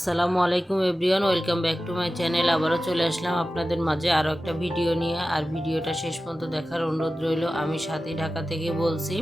আসসালামু আলাইকুম everyone, welcome back to my channel. আবারও চলে আসলাম আপনাদের মাঝে আরও একটা ভিডিও নিয়ে। আর ভিডিওটা শেষ পর্যন্ত দেখার অনুরোধ রইল, আমি সাথী ঢাকা থেকে বলছি।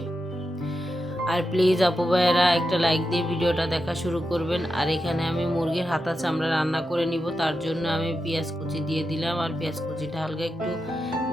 আর প্লিজ আপু ভাইয়েরা, একটা লাইক দিয়ে ভিডিওটা দেখা শুরু করবেন। আর এখানে আমি মুরগির হাতা চামড়া রান্না করে নিব, তার জন্য আমি পেঁয়াজ কুচি দিয়ে দিলাম। আর পেঁয়াজ কুচিটা হালকা একটু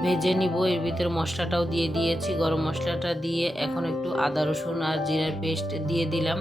ভেজে নিব। এর ভিতরে মশলাটাও দিয়ে দিয়েছি, গরম মশলাটা দিয়ে। এখন একটু আদা, রসুন আর জিরার পেস্ট দিয়ে দিলাম।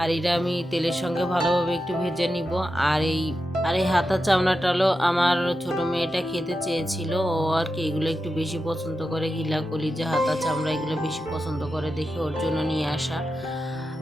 আর এটা আমি তেলের সঙ্গে ভালোভাবে একটু ভেজে নিব। আর এই আর এই হাতা চামড়াটা হলো আমার ছোট মেয়েটা খেতে চেয়েছিল। ও আর কি এগুলো একটু বেশি পছন্দ করে, গিলা যে হাতা চামড়া এগুলো বেশি পছন্দ করে দেখে ওর জন্য নিয়ে আসা।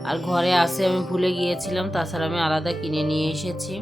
আর ঘরে আসে আমি ভুলে গিয়েছিলাম, তাছাড়া আমি আলাদা কিনে নিয়ে এসেছি।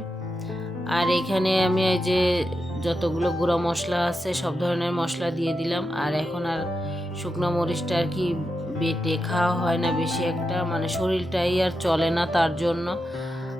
আর এখানে আমি এই যে যতগুলো গুঁড়ো মশলা আছে সব ধরনের মশলা দিয়ে দিলাম। আর এখন আর শুকনো মরিচটা আর কি বেটে খাওয়া হয় না বেশি একটা। মানে শরীরটাই আর চলে না তার জন্য।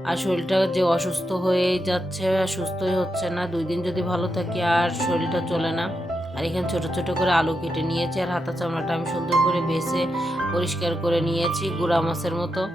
আর শরীরটা যে অসুস্থ হয়ে যাচ্ছে, সুস্থই হচ্ছে না। দুই দিন যদি ভালো থাকি আর শরীরটা চলে না। আর এখানে ছোট ছোট করে আলু কেটে নিয়েছি আর হাতা চামড়াটা আমি সুন্দর করে বেছে পরিষ্কার করে নিয়েছি গুঁড়া মাছের মতো।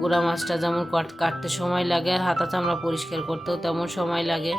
গুঁড়া মাছটা যেমন কাট- কাটতে সময় লাগে আর হাতা চামড়া পরিষ্কার করতেও তেমন সময় লাগে।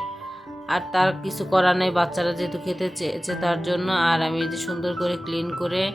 আর তার কিছু করার নেই, বাচ্চারা যেহেতু খেতে চেয়েছে তার জন্য। আর আমি এই যে সুন্দর করে ক্লিন করে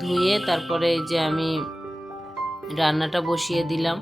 ধুয়ে তারপরে যে আমি রান্নাটা বসিয়ে দিলাম।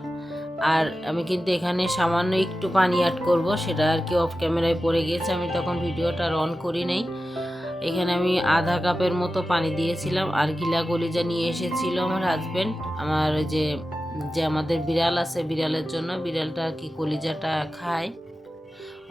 আর আমি কিন্তু এখানে সামান্য একটু পানি অ্যাড করব, সেটা আর কি অফ ক্যামেরায় পড়ে গিয়েছে। আমি তখন ভিডিওটা অন করি নাই। এখানে আমি আধা কাপের মতো পানি দিয়েছিলাম, আর গিলা গলিজা নিয়ে এসেছিল আমার হাজব্যান্ড আমার যে যে আমাদের বিড়াল আছে, বিড়ালের জন্য বিড়ালটা কি কলিজাটা খায়।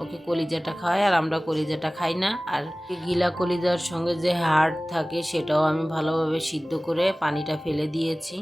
ওকে কলিজাটা খায় আর আমরা কলিজাটা খাই না। আর গিলা কলিজার সঙ্গে যে হাড় থাকে, সেটাও আমি ভালোভাবে সিদ্ধ করে পানিটা ফেলে দিয়েছি।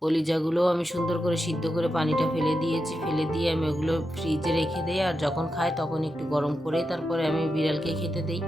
কলিজাগুলোও আমি সুন্দর করে সিদ্ধ করে পানিটা ফেলে দিয়েছি। ফেলে দিয়ে আমি ওগুলো ফ্রিজে রেখে দিই, আর যখন খাই তখন একটু গরম করে তারপরে আমি বিড়ালকে খেতে দিই।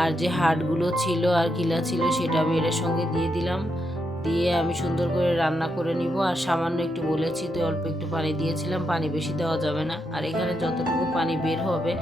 আর যে হাড়গুলো ছিল আর গিলা ছিল, সেটা আমি এটার সঙ্গে দিয়ে দিলাম। দিয়ে আমি সুন্দর করে রান্না করে নিব। আর সামান্য একটু বলেছি তো, অল্প একটু পানি দিয়েছিলাম। পানি বেশি দেওয়া যাবে না। আর এখানে যতটুকু পানি বের হবে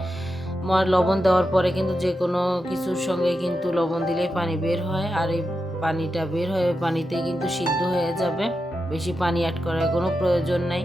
লবণ দেওয়ার পরে কিন্তু যে কোনো কিছুর সঙ্গে কিন্তু লবণ দিলেই পানি বের হয়। আর এই পানিটা বের হয়ে পানিতে কিন্তু সিদ্ধ হয়ে যাবে। বেশি পানি অ্যাড করার কোনো প্রয়োজন নাই।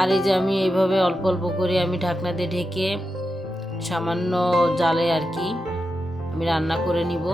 আর এই যে আমি এইভাবে অল্প অল্প করে আমি ঢাকনা দিয়ে ঢেকে সামান্য জালে আর কি আমি রান্না করে নিব।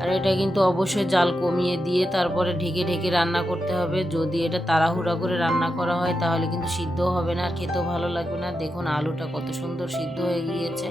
আর এটা কিন্তু অবশ্যই জাল কমিয়ে দিয়ে তারপরে ঢেকে ঢেকে রান্না করতে হবে। যদি এটা তাড়াহুড়া করে রান্না করা হয়, তাহলে কিন্তু সিদ্ধ হবে না, আর খেতেও ভালো লাগবে না। দেখুন, আলুটা কত সুন্দর সিদ্ধ হয়ে গিয়েছে,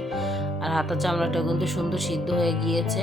আর হাতা চামড়াটা কিন্তু সুন্দর সিদ্ধ হয়ে গিয়েছে।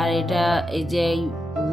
আর এটা এই যে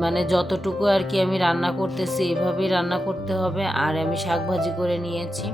মানে যতটুকু আর কি আমি রান্না করতেছি, এভাবেই রান্না করতে হবে, আর আমি শাক ভাজি করে নিয়েছি।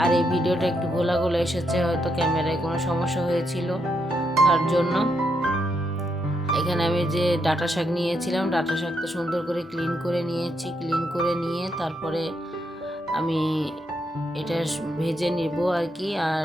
আর এই ভিডিওটা একটু গোলা গোলা এসেছে, হয়তো ক্যামেরায় কোনো সমস্যা হয়েছিল, তার জন্য। এখানে আমি যে ডাটা শাক নিয়েছিলাম, ডাটা শাকটা সুন্দর করে ক্লিন করে নিয়েছি ক্লিন করে নিয়ে তারপরে আমি এটা ভেজে নেব আর কি। আর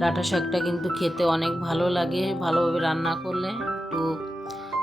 ডাটা শাকটা কিন্তু খেতে অনেক ভালো লাগে, ভালোভাবে রান্না করলে। একটু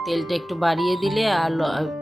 তেলটা একটু বাড়িয়ে দিলে আর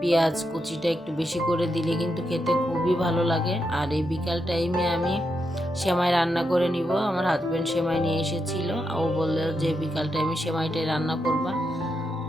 পেঁয়াজ কুচিটা একটু বেশি করে দিলে কিন্তু খেতে খুবই ভালো লাগে। আর এই বিকাল টাইমে আমি সেমাই রান্না করে নিব। আমার হাজব্যান্ড সেমাই নিয়ে এসেছিল। ও বলল যে বিকাল টাইমে সেমাইটাই রান্না করবা।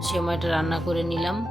সেমাইটা রান্না করে নিলাম।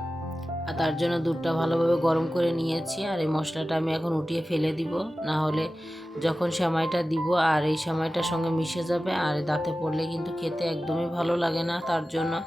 আর তার জন্য দুধটা ভালোভাবে গরম করে নিয়েছি। আর এই মশলাটা আমি এখন উঠিয়ে ফেলে দিব। না হলে যখন সেমাইটা দিব, আর এই সেমাইটার সঙ্গে মিশে যাবে, আর দাঁতে পড়লে কিন্তু খেতে একদমই ভালো লাগে না তার জন্য।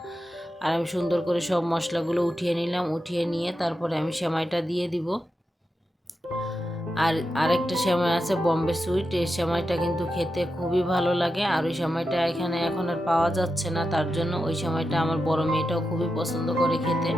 আর আমি সুন্দর করে সব মশলাগুলো উঠিয়ে নিলাম। উঠিয়ে নিয়ে তারপরে আমি সেমাইটা দিয়ে দিব। আর আরেকটা সেমাই আছে বম্বে সুইট, এই সেমাইটা কিন্তু খেতে খুবই ভালো লাগে। আর ওই সেমাইটা এখানে এখন আর পাওয়া যাচ্ছে না, তার জন্য ওই সেমাইটা আমার বড় মেয়েটাও খুবই পছন্দ করে খেতে।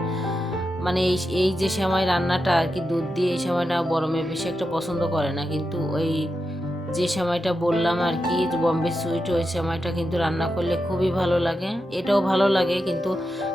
মানে এই এই যে সেমাই রান্নাটা আর কি, দুধ দিয়ে এই সেমাইটা বড় মেয়ে বেশি একটা পছন্দ করে না। কিন্তু ওই যে সেমাইটা বললাম আর কি বম্বে সুইট, ওই সেমাইটা কিন্তু রান্না করলে খুবই ভালো লাগে। এটাও ভালো লাগে, কিন্তু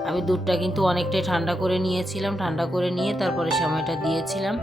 আমি দুধটা কিন্তু অনেকটাই ঠান্ডা করে নিয়েছিলাম। ঠান্ডা করে নিয়ে তারপরে সেমাইটা দিয়েছিলাম।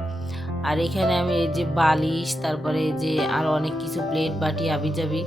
আর এখানে আমি এই যে বালিশ, তারপরে যে আরও অনেক কিছু প্লেট বাটি, আবিজাবি,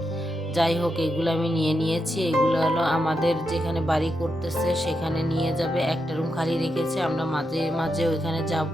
যাই হোক, এগুলো আমি নিয়ে নিয়েছি। এগুলো হলো আমাদের যেখানে বাড়ি করতেছে, সেখানে নিয়ে যাবে। একটা রুম খালি রেখেছে, আমরা মাঝে মাঝে ওইখানে যাব।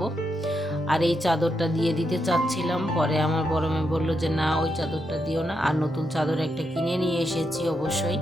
আর এই চাদরটা দিয়ে দিতে চাচ্ছিলাম, পরে আমার বড় মেয়ে বলল যে, না, ওই চাদরটা দিও না। আর নতুন চাদর একটা কিনে নিয়ে এসেছি অবশ্যই।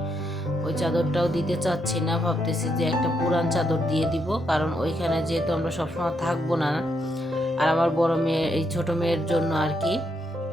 ওই চাদরটাও দিতে চাচ্ছি না, ভাবতেছি যে একটা পুরান চাদর দিয়ে দিব, কারণ ওইখানে যেহেতু আমরা সবসময় থাকব না আর আমার বড় মেয়ে, এই ছোট মেয়ের জন্য আর কি।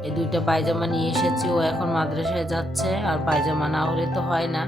এই দুইটা পায়জামা নিয়ে এসেছি, ও এখন মাদ্রাসায় যাচ্ছে, আর পায়জামা না হলে তো হয় না।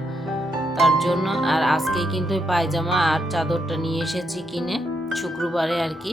তার জন্য, আর আজকে কিন্তু এই পায়জামা আর চাদরটা নিয়ে এসেছি কিনে, শুক্রবারে আর কি।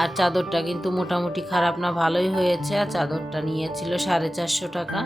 আর চাদরটা কিন্তু মোটামুটি খারাপ না, ভালোই হয়েছে, আর চাদরটা নিয়েছিল সাড়ে চারশো টাকা।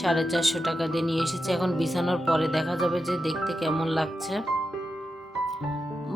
সাড়ে চারশো টাকা দিয়ে নিয়ে এসেছে, এখন বিছানোর পরে দেখা যাবে যে দেখতে কেমন লাগছে।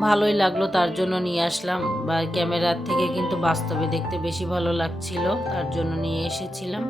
ভালোই লাগল তার জন্য নিয়ে আসলাম বা ক্যামেরার থেকে কিন্তু বাস্তবে দেখতে বেশি ভালো লাগছিল, তার জন্য নিয়ে এসেছিলাম।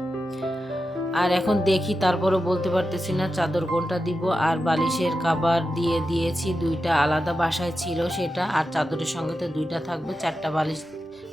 আর এখন দেখি, তারপরও বলতে পারতেছি না, চাদর কোনটা দিব, আর বালিশের কাবার দিয়ে দিয়েছি, দুইটা আলাদা বাসায় ছিল সেটা, আর চাদরের সঙ্গে তো দুইটা থাকবে, চারটা বালিশ,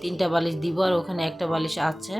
তিনটা বালিশ দিব, আর ওখানে একটা বালিশ আছে।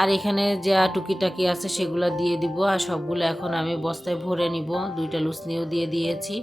আর এখানে যা টুকিটাকি আছে সেগুলো দিয়ে দিব, আর সবগুলো এখন আমি বস্তায় ভরে নিব, দুইটা লুসনিও দিয়ে দিয়েছি।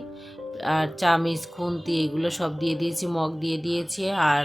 আর চামিচ, খুন্তি, এগুলো সব দিয়ে দিয়েছি, মগ দিয়ে দিয়েছি। আর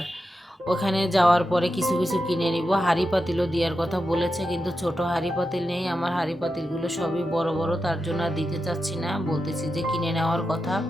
ওখানে যাওয়ার পরে কিছু কিছু কিনে নিব। হাঁড়ি পাতিলও দেওয়ার কথা বলেছে, কিন্তু ছোট হাঁড়ি পাতিল নেই। আমার হাঁড়ি পাতিলগুলো সবই বড় বড়, তার জন্য দিতে চাচ্ছি না। বলতেছি যে কিনে নেওয়ার কথা।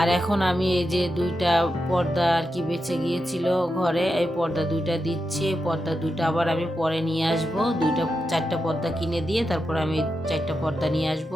আর এখন আমি এই যে দুইটা পর্দা আর কি বেঁচে গিয়েছিল ঘরে, এই পর্দা দুইটা দিচ্ছি পর্দা দুইটা আবার আমি পরে নিয়ে আসব। দুইটা, চারটা পর্দা কিনে দিয়ে তারপর আমি চারটা পর্দা নিয়ে আসব।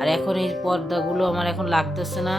আর এখন এই পর্দাগুলো আমার এখন লাগতেছে না।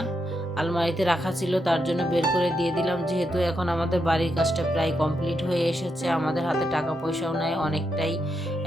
আলমারিতে রাখা ছিল, তার জন্য বের করে দিয়ে দিলাম। যেহেতু এখন আমাদের বাড়ির কাজটা প্রায় কমপ্লিট হয়ে এসেছে, আমাদের হাতে টাকা পয়সাও নাই অনেকটাই।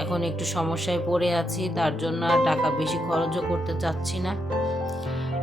এখন একটু সমস্যায় পড়ে আছি, তার জন্য আর টাকা বেশি খরচও করতে চাচ্ছি না।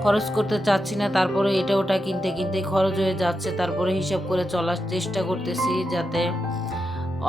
খরচ করতে চাচ্ছি না, তারপরে এটা ওটা কিনতে কিনতে খরচ হয়ে যাচ্ছে, তারপরে হিসাব করে চলার চেষ্টা করতেছি যাতে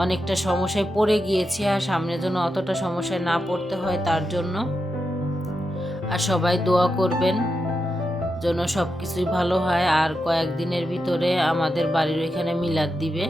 অনেকটা সমস্যায় পড়ে গিয়েছি আর সামনের জন্য অতটা সমস্যায় না পড়তে হয় তার জন্য। আর সবাই দোয়া করবেন জন্য সব কিছুই ভালো হয় আর কয়েকদিনের ভিতরে আমাদের বাড়ির ওইখানে মিলাদ দিবে।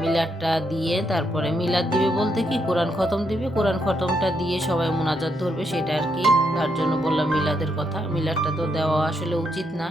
মিলাদটা দিয়ে তারপরে মিলাদ দিবে বলতে কি? কোরআন খতম দিবে। কোরআন খতমটা দিয়ে সবাই মোনাজাত ধরবে, সেটা আর কি। তার জন্য বললাম মিলাদের কথা। মিলাদটা তো দেওয়া আসলে উচিত না।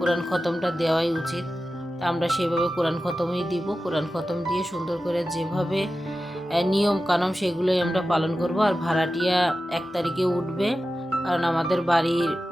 কোরআন খতমটা দেওয়াই উচিত। তা আমরা সেভাবে কোরআন খতমই দিব। কোরআন খতম দিয়ে সুন্দর করে যেভাবে নিয়ম কানুন সেগুলোই আমরা পালন করব। আর ভাড়াটিয়া এক তারিখে উঠবে। কারণ আমাদের বাড়ির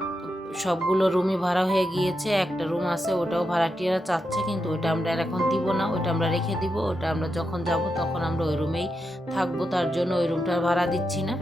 সবগুলো রুমই ভাড়া হয়ে গিয়েছে, একটা রুম আছে, ওটাও ভাড়াটিয়ারা চাচ্ছে, কিন্তু ওটা আমরা আর এখন দিব না, ওটা আমরা রেখে দিব, ওটা আমরা যখন যাব তখন আমরা ওই রুমেই থাকব, তার জন্য ওই রুমটার ভাড়া দিচ্ছি না।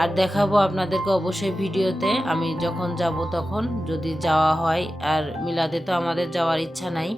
আর দেখাবো আপনাদেরকে অবশ্যই ভিডিওতে, আমি যখন যাব তখন যদি যাওয়া হয়, আর মিলাদে তো আমাদের যাওয়ার ইচ্ছা নাই,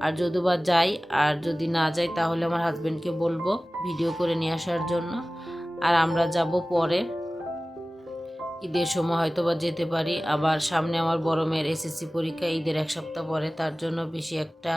আর যদি বা যাই, আর যদি না যাই তাহলে আমার হাজব্যান্ডকে বলব ভিডিও করে নিয়ে আসার জন্য। আর আমরা যাব পরে। ঈদের সময় হয়তো বা যেতে পারি। আবার সামনে আমার বড় মেয়ের এসএসসি পরীক্ষা ঈদের এক সপ্তাহ পরে। তার জন্য বেশি একটা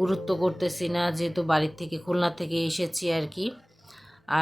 গুরুত্ব করতেছি না। যেহেতু বাড়ির থেকে, খুলনা থেকে এসেছি আর কি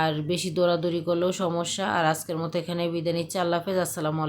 আর বেশি দৌড়াদৌড়ি করলেও সমস্যা। আর আজকের মতো এখানে বিদায় নিচ্ছি। আল্লাহ হাফেজ। আসসালামু